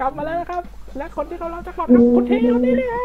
กลับมาแล้วนะครับ และคนที่เขารับแจ็คพอตครับคุณทีคนนี้นี่เอ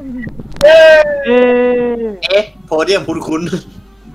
งเอ๊ะเอ๊ะโพเดียมคุณคุณ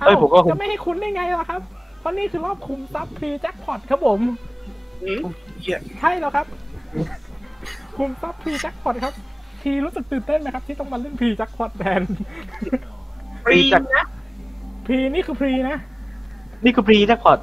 เอ้ยผมก็จะไม่ให้คุณได้ไงล่ะครับ เพราะนี่คือรอบคุมทรัพย์พรีแจ็คพอตครับผมใช่แล้วครับ คุมทรัพย์พรีแจ็คพอตครับ ทีรู้สึกตื่นเต้นไหมครับที่ต้องมาเล่นพรีแจ็คพอตแทนฟรีจักนะพรีนี่คือพรีนะ นี่คือฟรีแจ็คพอต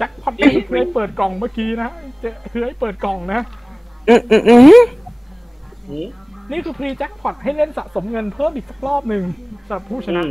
แจ็คพอตที่เคยเปิดกล่องเมื่อกี้นะเจะเคยเปิดกล่องนะนี่คือพรีแจ็คพอตให้เล่นสะสมเงินเพิ่มอีกสักรอบหนึ่งสำหรับผู้ชนะ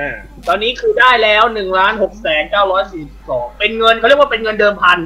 อ่าตอนนี้คือได้แล้วหนึ่งล้านหกแสนเก้าร้อยสี่สองเป็นเงินเขาเรียกว่าเป็นเงินเดิมพัน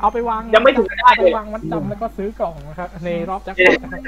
เอาไปวางยังไม่ถึงได้เอาเลยไปวางมัดจำแล้วก็ซื้อกล่องนะครับในรอบแจ็คพอตนะครับ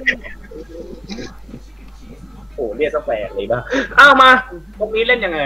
โอ้เรียกสแปลกเลยบ้าอ้าวมา ตรงนี้เล่นยังไง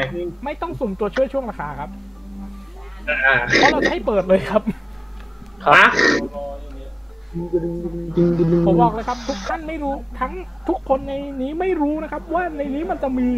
ไม่ต้องสุ่มตัวช่วยช่วงราคาครับอ่า เพราะเราจะให้เปิดเลยครับฮะผมบอกเลยครับ ทุกท่านไม่รู้ทั้งทุกคนในนี้ไม่รู้นะครับ ว่าในนี้มันจะมี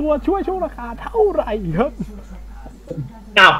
ตัวช่วยช่วงราคาเท่าไหร่ครับอ้าว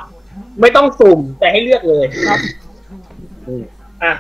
ไม่ต้องสุ่มแต่ให้เลือกเลยครับอืมอะ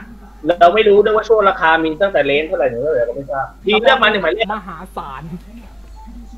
เราไม่รู้ด้วยว่าช่วงราคามีตั้งแต่เลนเท่าไหร่ถึงเท่าไหร่ก็ไม่ทราบทีเลือกมาหนึ่งหมายเลขมหาศาล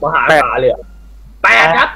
มหาศาลเลยเหรอแปดครับ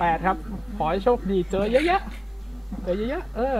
แปดครับ ขอให้โชคดีเจอเยอะๆ เจอเยอะๆเออ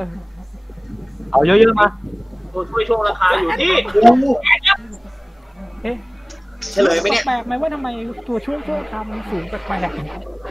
เอาเยอะๆมาตัวช่วยช่วงราคาอยู่ที่เอ๊ะเฉลยไหมเนี่ยแปลกไหมว่าทำไมตัวช่วยช่วงราคามันสูงแปลก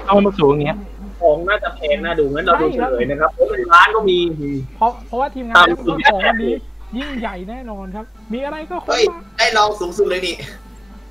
เอามันมาสูงอย่างเงี้ยของน่าจะแพงน่าดูงั้นเราดูใช่เฉครับลยนะครับเพราะเป็นร้านก็มีๆเพราะเพราะว่าทีมงานตามเรื่องของวันนี้ยิ่งใหญ่แน่นอนครับ มีอะไรก็คเฮ้นยมาได้ลองสูงสุดเลยนี่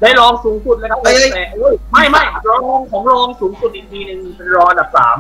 ได้รองสูงสุดเลยครับเอ้ยแต่เอ้ยไม่ไม่รองของรองสูงสุดอีกทีหนึ่งเป็นรองอันดับสาม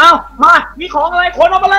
อ้าวมา มีของอะไรขนออกมาเล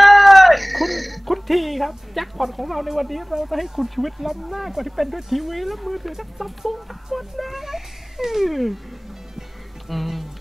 ย คุณคุณทีครับแจ็คพอตของเราในวันนี้เราจะให้คุณชีวิตล้ำหน้ากว่าที่เป็นด้วยทีวีและมือถือจากซัมซุงทั้งหมดเลย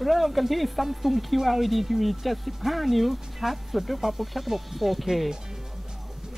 เริ่มกันที่ Samsung QLED TV 75 นิ้วชัดสุดด้วยความคมชัดระบบ 4K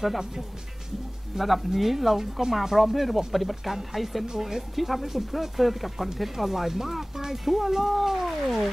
ระดับระดับนี้เราก็มาพร้อมด้วยระบบปฏิบัติการ Tizen OS ที่ทำให้คุณเพลิดเพลินไปกับคอนเทนต์ออนไลน์มากมายทั่วโลก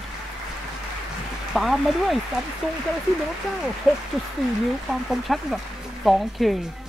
ตามมาด้วย Samsung Galaxy Note 9 6.4 นิ้วความคมชัดระดับ 2K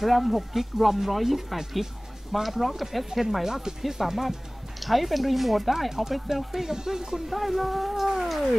RAM 6 GB ROM 128 GB มาพร้อมกับ S Pen ใหม่ล่าสุดที่สามารถใช้เป็นรีโมทได้เอาไปเซลฟี่กับเพื่อนคุณได้เลย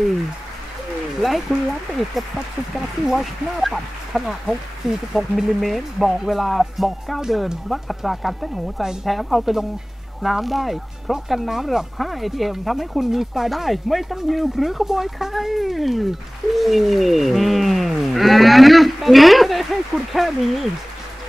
และให้คุณล้ำไปอีกกับ Samsung Galaxy Watch หน้าปัด ขนาด6 46มิลลิเมตรบอกเวลาบอกก้าวเดินวัดอัตราการเต้นหัวใจแถมเอาไปลง น้ำได้ เพราะกันน้ำระดับ 5 ATM ทำให้คุณมีสไตล์ได้ ไม่ต้องยืมหรือขโมยใครอืมแต่เราไม่ได้ให้คุณแค่นี้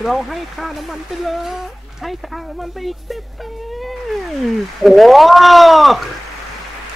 เราให้ค่าน้ำมันไปเลย ให้ค่าน้ำมันไปอีกสิบปีโอ้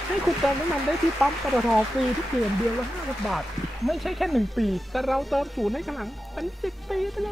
ให้คุณเติมน้ำมันได้ที่ปั๊มปตทฟรีทุกเดือนเดือนละห้าบาท ไม่ใช่แค่หนึ่งปี แต่เราเติมศูนย์ให้ข้างหลังเป็นสิบปีไปเล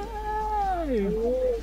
ย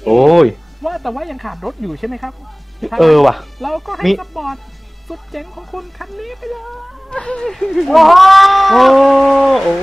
โอ้ย ว่าแต่ว่ายังขาดรถอยู่ใช่ไหมครับ เออว่ะ เราก็ให้มีสปอร์ตสุดเจ๋งของคุณคันนี้ไปเลยโอ้โอ้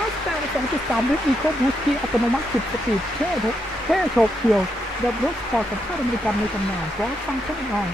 มาสเตอร์2.3ลิตรอีโคบูสที่อัตโนมัติ10สปีดแค่ทุกแค่โฉบเฉียวแบบรถสปอร์ตสัญชาติอเมริกันในตำนานพร้อมฟังก์ชันอ่อน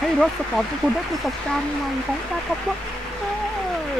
ให้รถสปอร์ตของคุณได้ประสบการณ์ใหม่ของการขับรถเฮ้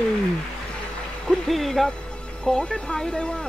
ยคุณทีครับ ขอแค่ไทยได้ว่า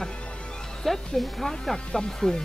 เซ็ตสินค้าจากซัมซุง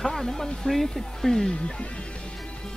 ค่าน้ำมันฟรี10ปี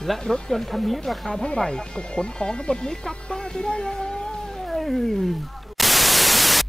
และรถยนต์คันนี้ราคาเท่าไหร่ก็ขนของทั้งหมดนี้กลับบ้านไปได้เลย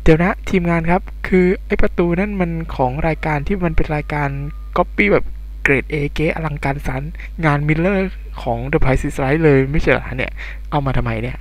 เดี๋ยวนะทีมงานครับ คือไอประตูนั่นมันของรายการที่มันเป็นรายการก๊อปปี้แบบเกรด A เกอลังการสันงานมิลเลอร์ของ The Price is Right เลยไม่ใช่หรอเนี่ย เอามาทำไมเนี่ย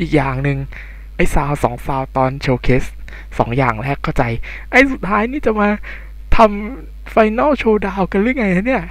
อีกอย่างหนึ่งไอ้ซาวสองซาวตอนโชว์เคสสองอย่างแรกเข้าใจ ไอ้สุดท้ายนี่จะมาทำไฟนอลโชว์ดาวกันหรือไงเนี่ย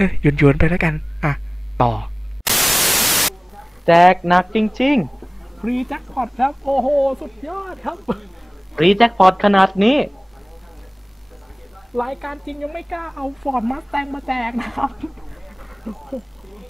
เอ้ยหยวนๆไปแล้วกัน อะ ต่อ แจกหนักจริงฟรีแจ็คพอตครับ โอ้โห สุดยอดครับๆฟรีแจ็คพอตขนาดนี้ รายการจริงยังไม่กล้าเอาฟอร์ดมาสแตงมาแจกนะครับ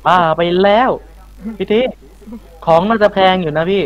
ป้าไปแล้ว พี่ทีของน่าจะแพงอยู่นะพี่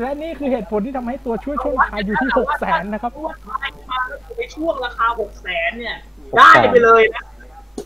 และนี่คือเหตุผลที่ทำให้ตัวช่วยช่วงราคาอยู่ที่6 0แสนนะครับ ในช่วงราคาหกแสนเนี่ย ได้ไปเลยนะ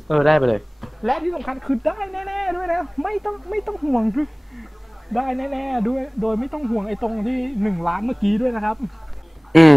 เออ ได้ไปเลย และที่สำคัญคือได้แน่ ๆ ด้วยนะ ไม่ต้องไม่ต้องห่วงด้วยได้แน่ๆด้วย โดยไม่ต้องห่วงไอ้ตรงที่หนึ่งล้านเมื่อกี้ด้วยนะครับ อืม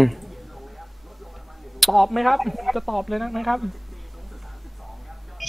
ตอบไหมครับ จะตอบเลยนะนะครับ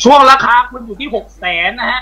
ช่วงราคาคุณอยู่ที่หกแสนนะฮะ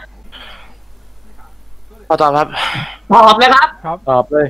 ขอตอบครับ ตอบเลยครับ ครับ ตอบเลย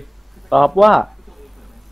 ตอบว่า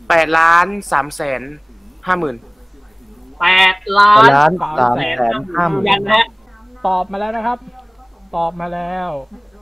แปดล้านสามแสนห้าหมื่นแปดล้าแปดนล้านสาสามมแสแสนนห้าหมื่นยันนะฮะ ตอบมาแล้วนะครับ ตอบมาแล้ว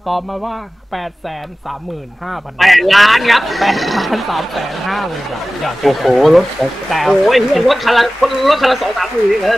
ตอบมาว่าแปดแสนสามหมื่นห้าพันแปดล้านครับแปดล้านสามแสนห้าหมื่นบาทอย่าโอ้โหรถแต่โอ้ยเฮียรถคันละรถคันละสองสามหมื่นนี่เหรอ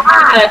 บ้าเลย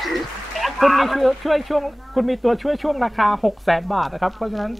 คุณมีช่วยช่วยช่วง คุณมีตัวช่วยช่วงราคาหกแสนบาทนะครับ เพราะฉะนั้น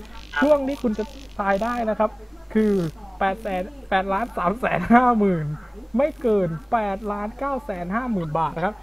ช่วงนี้คุณจะตายได้นะครับ คือแปดแสนแปดล้านสามแสนห้าหมื่นไม่เกินแปดล้านเก้าแสนห้าหมื่นบาทนะครับ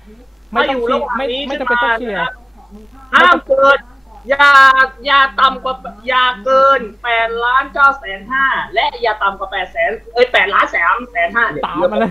ไม่ต้องเคลียร์ไม่ไม่จำเป็นต้องเคลียร์ห้ามเกินอย่าอย่าต่ำกว่าอย่าเกินแปดล้านเก้าแสนห้าและอย่าต่ำกว่าแปดแสนเอ้ยแปดล้านแสนแสนห้าตามมาเลย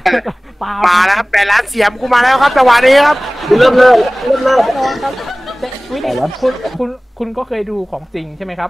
ตามมาแล้วครับแปดล้านเสียมกูมาแล้วครับจังหวะนี้ครับเริ่มเริ่มเริ่มเริ่มแน่นอนครับแต่วิธีคุณคุณคุณก็เคยดูของจริงใช่ไหมครับ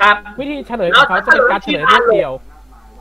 ครับ วิธีเฉลยของเขาจะเป็นการเฉลยรวดเดียว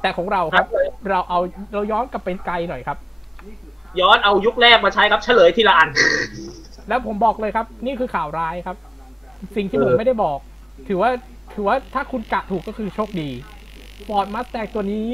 แต่ของเราครับครับ เราเอาเราย้อนกลับไปไกลหน่อยครับ ย้อนเอายุคแรกมาใช้ครับเฉลยทีละอัน แล้วผมบอกเลยครับ นี่คือข่าวร้ายครับ สิ่งที่ผมเออไม่ได้บอก ถือว่าถือว่าถ้าคุณกะถูกก็คือโชคดีฟอร์ดมัสแตงตัวนี้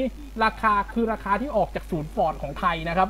ราคาคือราคาที่ออกจากศูนย์ฟอร์ดของไทยนะครับ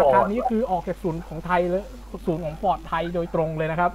ราคานี้คือออกจากศูนย์ของไทยเลยศูนย์ของฟอร์ดไทยโดยตรงเลยนะครับ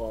อ๋อ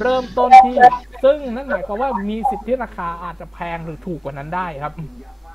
เริ่มต้นที่ ซึ่งนั่นหมายความว่ามีสิทธิ์ที่ราคาอาจจะแพงหรือถูกกว่านั้นได้ครับ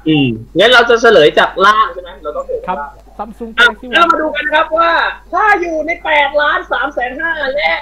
อืมงั้นเราจะเฉลยจากล่างใช่ไหม เราต้องเฉลยครับล่างซัมซุงอะ Galaxy แล้วเรา Watch มาดูกันครับว่า ถ้าอยู่ในแปดล้านสามแสนห้าและ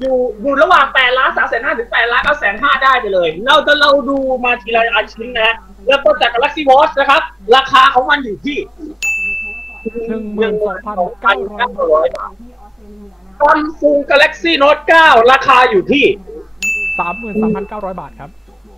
อยู่อยู่ระหว่างแปดล้านสามแสนห้าถึงแปดล้านเก้าแสนห้าได้ไปเลย เราจะเราดูมาทีละอันชิ้นนะฮะเริ่มต้นจาก Galaxy Watch นะครับ ราคาของมันอยู่ที่หนึ่งหมื่นสองพันเก้าร้อยบาทบาทซัมซุง Galaxy Note 9ราคาอยู่ที่สามหมื่นสามพันเก้าร้อยบาทครับ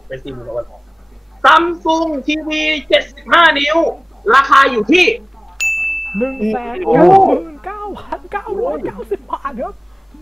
เป็นสี่หมื่นกว่าบาทซัมซุงทีวี75นิ้ว ราคาอยู่ที่ หนึ่งแสนโอ้หนึ่งหมื่นเก้าพันเก้าร้อยเก้าสิบบาทครับ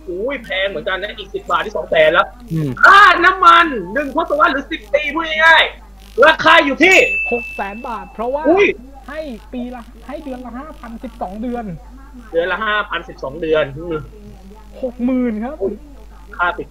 อุ้ยแพงเหมือนกันนะอีก10บาทที่2แสนแล้วอืมค่าน้ำมันหนึ่งทศวรรษหรือ10ปีพูดง่ายๆราคาอยู่ที่หกแสนบาท เพราะว่าอุ้ยให้ปีละให้เดือนละห้าพันสิบสองเดือน เดือนละ5,000 12เดือนอืมหกหมื่นครับค่าติด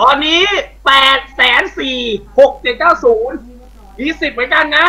ตอนนี้8แสน4 6 7 9 0 20เหมือนกันนะ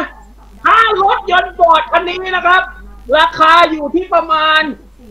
ถ้ารถยนต์ฟอร์ดคันนี้นะครับ ราคาอยู่ที่ประมาณ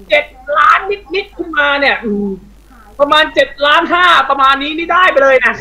7ล้านนิดๆขึ้นมาเนี่ยประมาณ7ล้าน5ประมาณนี้นี่ได้ไปเลยนะ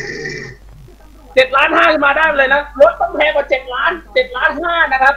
7ล้าน5ขึ้นมาได้เลยนะรถต้องแพงกว่า7ล้าน7ล้าน5นะครับ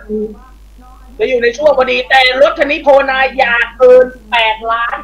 จะอยู่ในช่วงพอดีแต่รถคันนี้โพนาอยากเกิน8ล้าน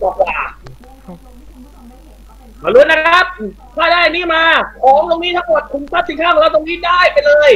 กว่าๆมาลุ้นนะครับ ถ้าได้นี่มา ของตรงนี้ทั้งหมดคุณทรัพย์สินค้าของเราตรงนี้ได้ไปเลย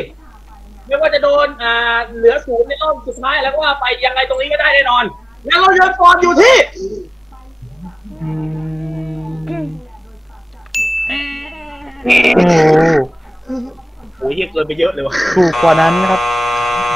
ไม่ว่าจะโดนอ่าเหลือศูนย์ในรอบสุดท้ายแล้วก็ว่าไปยังไงตรงนี้ก็ได้แน่นอนงั้นเราเยินฟอร์ดอยู่ที่อืมโอ้โหโอ้ยเหี้ยเกินไปเยอะเลยว่ะถูกกว่านั้นครับ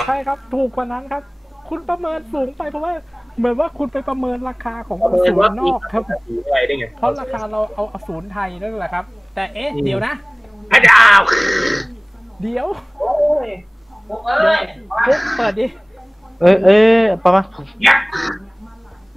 ใช่ครับ ถูกกว่านั้นครับ คุณประเมินสูงไปเพราะว่า เหมือนว่าคุณไปประเมินราคาของประเมินศูว่านย์นอกครับ อะไรได้ไงเพราะราคาเราเอาเอาศูนย์ไทยนั่นแหละครับ แต่เอ๊ะ เดี๋ยวนะ อาดาวเดี๋ยว โอ้ย โอ้เดี๋ยวยปุ๊บเปิดดิ เอ้ยเอ้ยปะมา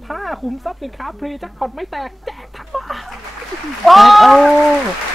ถ้าคุมทรัพย์สินค้าพรีแจ็คพอตไม่แตกแจกทั้งบ้านโอ้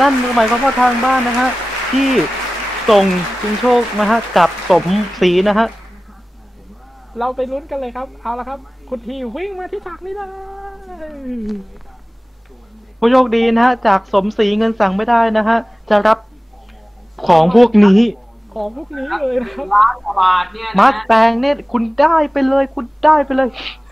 นั่นหมายความว่าทางบ้านนะฮะ ที่ส่งชิงโชคนะฮะกับสมศรีนะฮะ เราไปลุ้นกันเลยครับ เอาละครับ คุณทีวิ่งมาที่ฉากนี้เลยผู้โชคดีนะฮะ จากสมศรีเงินสั่งไม่ได้นะฮะ จะรับของพวกนี้ ของพวกนี้เลยนะครับล้านกว่าบาทเนี่ยนะมาสแตงเนี่ยคุณได้ไปเลย คุณได้ไปเลย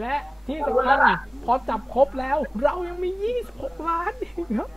และที่สำคัญพอจับครบแล้ว เรายังมี 26 ล้านอีกครับ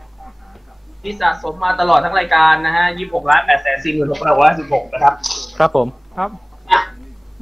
ที่สะสมมาตลอดทั้งรายการนะฮะ 26 ล้าน8แสน4หมื่น6พันหกร้อยสิบหกนะครับ ครับผมครับอะ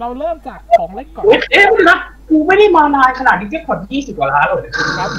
เราเริ่มจากของเล็กก่อนเอ๊ะเอ๊ะไม่นะกูไม่ได้มานานขนาดนี้แค่ผ่อนยี่สิบกว่าล้านเลยครับ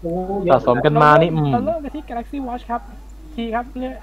โอ้เยสะอะสมกันมานี่อืมเราเริ่มกันที่ Galaxy Watch ครับ ทีครับเลือก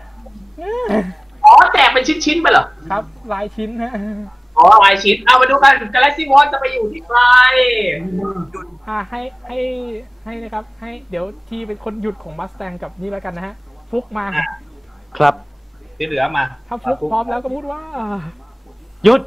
อ๋อแจกเป็นชิ้นๆไปเหรอ ครับลายชิ้นฮะอ๋อลายชิ้น เอามาดูกัน Galaxy Watch จะไปอยู่ที่ใครอ่าให้ให้ให้นะครับ ให้เดี๋ยวทีเป็นคนหยุดของมัสแตงกับนี่แล้วกันนะฮะ ฟุกมา ครับ ที่เหลือมา ถ้าฟุกพร้อมแล้วก็พูดว่า หยุด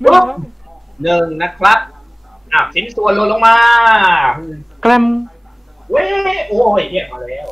หนึ่งครับหนึ่งนะครับอะชิ้นส่วนหล่นลงมา แกลมเว้ยโอ้ยเนี่ยมาแล้ว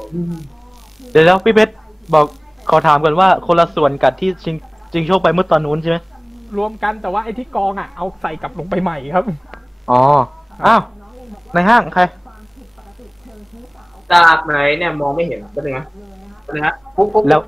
เดี๋ยวแล้วพี่เพชรบอก ขอถามก่อนว่าคนละส่วนกับที่ชิงจิงโชคไปเมื่อตอนนู้นใช่ไหมรวมกันแต่ว่าไอ้ที่กองอะเอาใส่กลับลงไปใหม่ครับ อ๋อ อ้าว ในห้างใคร จากไหนเนี่ยมองไม่เห็นเป็นไงเป็นไงฮะปุ๊บปุ๊บแล้ว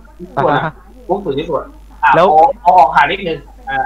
ส่วนอ่าฮะปุ๊บส่วนที่ส่วนอะแล้วเอาเอาออกหานิดนึงอ่า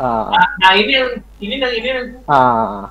อ่าอะอะอีกนิดนึงอีกนิดนึงอีกนิดนึงอ่า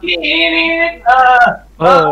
อีกนิดนึงเออเออ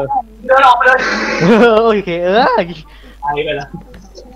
เดินออกไปเลยโอเคเออไปไปแล้ว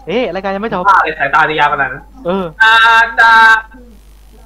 เอ๊ะรายการยังไม่จบตาเลยสายตาดียาวขนาดนั้นเอออาจาก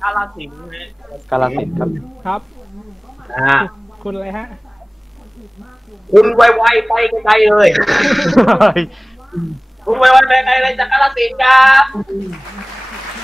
กาลสินธุ์นะกาลสินธุ์ครับครับอ่าคุณอะไรฮะ คุณไวๆไปไกลๆเลย คุณไวๆไปไกลเลยจากกาลสินธุ์ครับ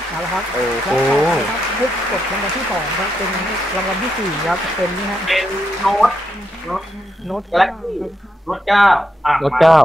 เอาละครับโอ้โหและต่อไปครับพุกกดรางวัลที่สองครับ เป็นรางวัลที่สี่ครับ เป็นนี่ฮะ เป็นโน้ต โน้ตโน้ตกาแล็กซี่โน้ตเก้าอะรถเก้า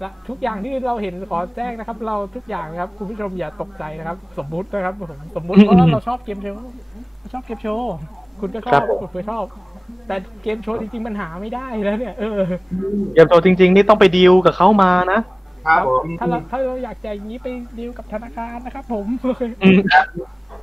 และทุกอย่างที่เราเห็นขอแจ้งนะครับ เราทุกอย่างนะครับคุณผู้ชมอย่าตกใจนะครับ สมมุตินะครับผมสมมุติเพราะว่าเราชอบเกมโชว์เราชอบเกมโชว์ คุณก็ชอบคุณก็ชอบ แต่เกมโชว์จริงๆมันหาไม่ได้แล้วเนี่ยเออเกมโตจริง ๆ นี่ต้องไปดีลกับเขามานะครับผมถ้าเราถ้าเราอยากจะอย่างนี้ไปดีลกับธนาคารนะครับ ผมอืม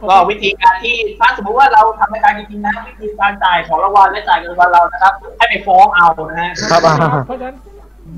ก็วิธีการที่ถ้าสมมติว่าเราทำรายการจริงๆนะวิธีการจ่ายของรางวัลและจ่ายเงินรางวัลเรานะครับ ให้ไปฟ้องเอานะฮะครับอ่าเพราะฉะนั้น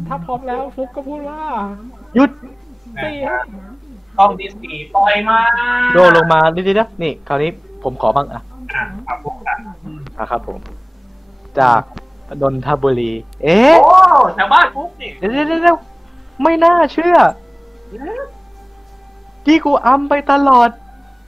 ถ้าพร้อมแล้วฟุกก็พูดว่าหยุดสี่ครับต้องดิสนีย์ปล่อยมาโดนลงมาดิดินะนี่ คราวนี้ผมขอบ้างอะอะครับผมอะอะครับผม จากนนทบุรี เอ๊ะโอ้แถวบ้านปุ๊บนี่เดี๋ยวเดี๋ยวเดี๋ยวไม่น่าเชื่อ ที่กูอัมไปตลอด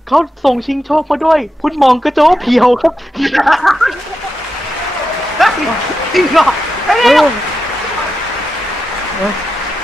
เขาส่งชิงโชคมาด้วย คุณมองกระโจเพียวครับ จริงเหรอเออ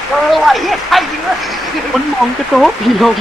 เออว่ะเฮียใช่จริงเลยคุณมองกระโจเพียว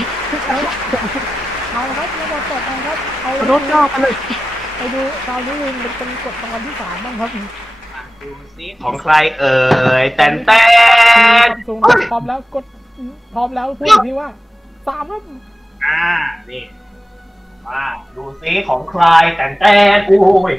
เอาละครับแล้วเราต่อไปครับเอารถเก้ามาเลย ไปดูคราวนี้วินเป็นคนกดรางวัลที่สามบ้างครับดูซิของใครเอ่ยแตนแตนซูมพร้อมแล้วกดพร้อมแล้วพูดอีกทีว่าสามครับอ่านี่มาดูซิของใครแตนแตนโอ้ย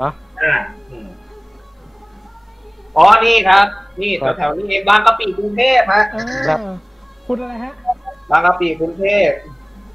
ฮะอ่าอืมอ๋อนี่ครับ นี่แถวๆนี้เองบางกะปิกรุงเทพฮะเอครับอคุณอะไรฮะ บางกะปิกรุงเทพ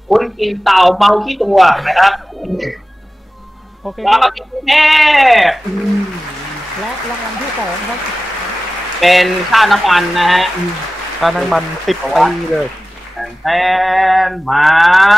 คุณกินเต่าเมาขี้ตัวนะครับโอเคบางกะปิกรุงเทพและรางวัลที่สองครับ เป็นค่าน้ำมันนะฮะการน้ำมันสิบปีเลยแทนแทนมา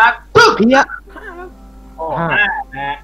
ร์คเพียห้าครับโอ้ห้าห้านะฮะ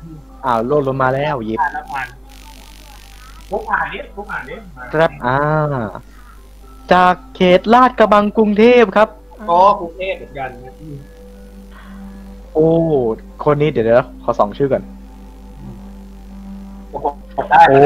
อ้าวโลดลงมาแล้วหยิบค่าน้ำมัน พุกอ่านนี้พุกอ่านนี้มาครับอ่า จากเขตลาดกระบังกรุงเทพครับก็กรุงเทพเหมือนกันโอ้คนนี้เดี๋ยวเดี๋ยวขอสองชื่อก่อนโอ้โหได้โอ้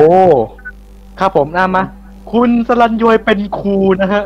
ครับผมนามาคุณสลันยวยเป็นครูนะฮะ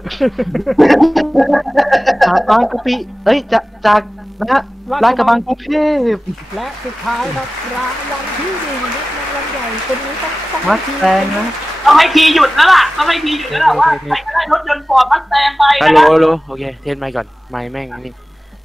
จากบางกะปิเอ้ยจากจากนะฮะลาดกระบังกรุงเทพและสุดท้ายครับรางวัลที่หนึ่งครับรางวัล ใหญ่คนนี้ต้องต้องมัสแตงนะต้องให้ทีหยุดแล้วล่ะต้องให้ทีหยุดแล้วล่ะว่าใครก็ได้รถยนต์ฟอร์ดมัสแตงไปฮันะลโหลครับฮัลโหลโอเค test ไมค์ก่อนไมค์แม่งนี่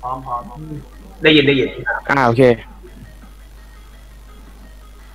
พร้อมพร้อมได้ยินได้ยินอ่าโอเค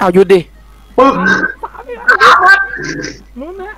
อ้าวหยุดดิปึ๊กลุ้นนะ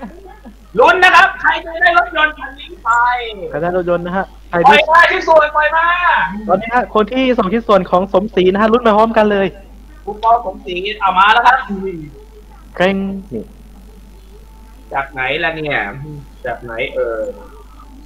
ลุ้นนะครับ ใครจะได้รถยนต์คันนี้ไปกระดานรถยนต์นะฮะใครปล่อที่ยมาที่ส่วนปล่อยมาตอนนี้ฮะคนที่ส่งชิ้นส่วนของสมศรีนะฮะรุ่นมาพร้อมกันเลย คุณปอผมสีเอามาแล้วครับเกรงนี่จากไหนล่ะเนี่ย จากไหนเออ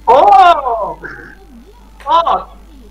โอ้โอ้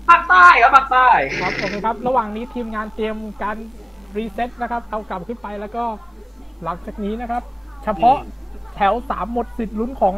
ภาคใต้ครับภาคใต้ครับโอเคครับ ระหว่างนี้ทีมงานเตรียมการรีเซ็ตนะครับ เอากลับขึ้นไปแล้วก็หลังจากนี้นะครับ เฉพาะแถวสามหมดสิทธิ์ลุ้นของ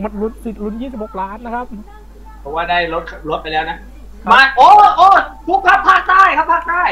หมดลุ้นสิทธิ์ลุ้นยี่สิบหกล้านนะครับ เพราะว่าได้รถรถไปแล้วนะ มาโอ้โอ้ทุกครับภาคใต้ครับภาคใต้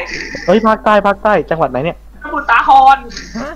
เฮ้ยภาคใต้ภาคใต้จังหวัดไหนเนี่ยสมุทรสาครฮะ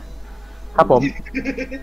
ครับผม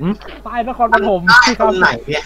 อืมใต้นครปฐมได้คตรัรบงไหนเนี่ย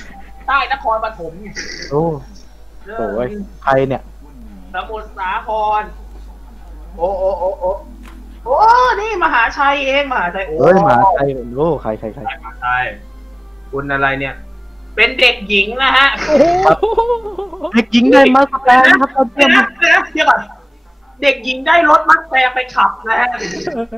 ใต้นครปฐมโอ้โหยใครเนี่ย สมุทรสาคร โอ้โอ้โอ้โอ้โอ้นี่มหาชัยเองมหาชัยโอ้เฮ้ยหมาใครโอ้ใครใครใครมหาชัยคุณอะไรเนี่ย เป็นเด็กหญิงนะฮะ โอ้โหเด็กหญิงได้มาสแตนครับตอนเตรีเดี๋ยยวมนะเดี๋ยวนะเดี๋ยวก่อนเด็กหญิงได้รถมัสแตงไปขับนะฮะ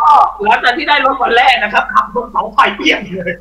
ก็หลังจากที่ได้รถวันแรกนะครับขับบนเสาไฟเปี้ยงเลย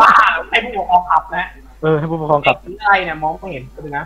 บ้าให้ผู้ปกครองขับนะเออให้ผู้ปกครองกลับเด็กหญิงอะไรเนี่ยมองไม่เห็นเลยนะ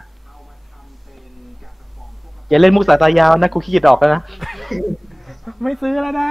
อย่าเล่นมุกสายตายาวนะกูขี้เกียจออกแล้วนะไม่ซื้อแล้วนะ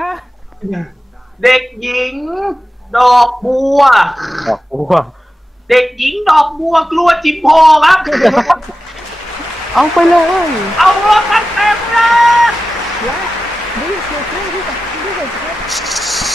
เด็กหญิง ดอกบัวออกกูว่า เด็กหญิงดอกบัวกลัวจิมโพครับ เอาไปเลยเอารถกันเต็มเลยและนี่คือผู้ที่ตัดสินที่สุดครับ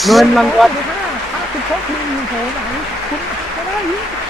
เงินรางวัลห้าถ้าคุณโชคดีโหไหนคุณจะได้ยี่สิบ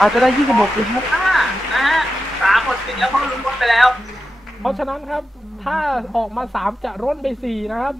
อาจจะได้ยี่สิบหกเลยครับห้านะฮะสามหมดสิทธิ์แล้วเพราะลุ้นรถไปแล้ว เพราะฉะนั้นครับ ถ้าออกมาสามจะร่นไปสี่นะครับ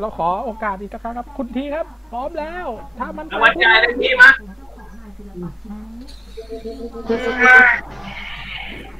เราขอโอกาสอีกสักครั้งครับ คุณทีครับ พร้อมแล้ว ถ้ามันรางวัลจ่ายได้ที่มา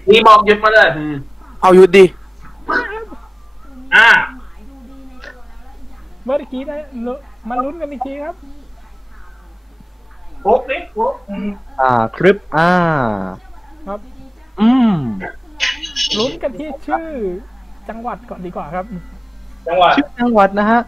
พี่บอกหยุดมาเลยเอาหยุดดิอ่าเมื่อกี้นะมาลุ้นกันอีกทีครับปุ๊บนี่ปุ๊บอ่าคลิปอ่า ครับ อืมลุ้นกันที่ชื่อจังหวัดก่อนดีกว่าครับ จังหวัดชื่อจังหวัดนะฮะ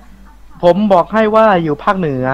ผมบอกให้ว่าอยู่ภาคเหนือ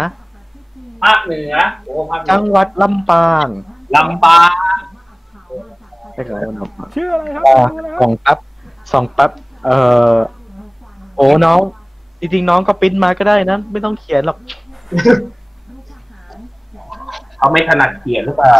ภาคเหนือโอ้ภาคเหนืจัองหวัดลำปางลำปางใช่ครับลำปางชื่ออะไรครับอ่าดูแล้วสองแป๊บสองแป๊บเอ่อโอ้น้อง จริงๆน้องก็ปริ้นมาก็ได้นะ ไม่ต้องเขียนหรอก เขาไม่ถนัดเขียนหรือเปล่า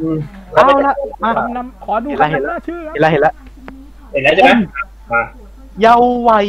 อืมเอาละมาคำนำขอดูเห็นคำแล้วนำหน้าชื่อครับ เห็นแล้วเห็นแล้วเห็นแล้วใช่ไหมมา เยาว์วัย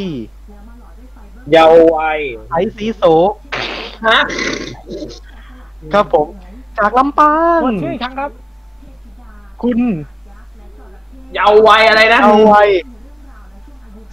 เยาว์วัยไอสีโสฮะครับผม จากลำปางทวนชื่ออีกครั้งครับ คุณเยาว์วัยอะไรนะเยาว์วัย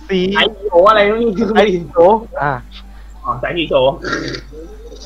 สีไอโออะไรนี่ไอสีโสอ่าอ๋อสายสีโส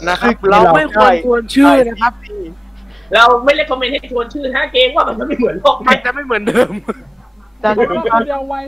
นะครับคือเราไม่ควรได้ทวนชื่อนะครับเราไม่เลคคอมเมนต์ให้ทวนชื่อฮะเกรงว่ามันจะไม่เหมือนโลกมันจะไม่เหมือนเดิมจากเอาลำปางเดียวไว้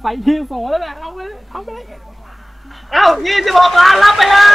ใส่ทีโสแล้วแหละเอาไปเอาไปเอ้ายี่สิบหกล้านรับไปเลย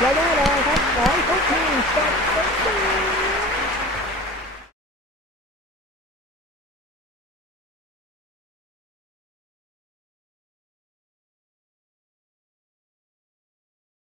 แล้วได้เลยครับหมอยทุกทีจัดีสวัส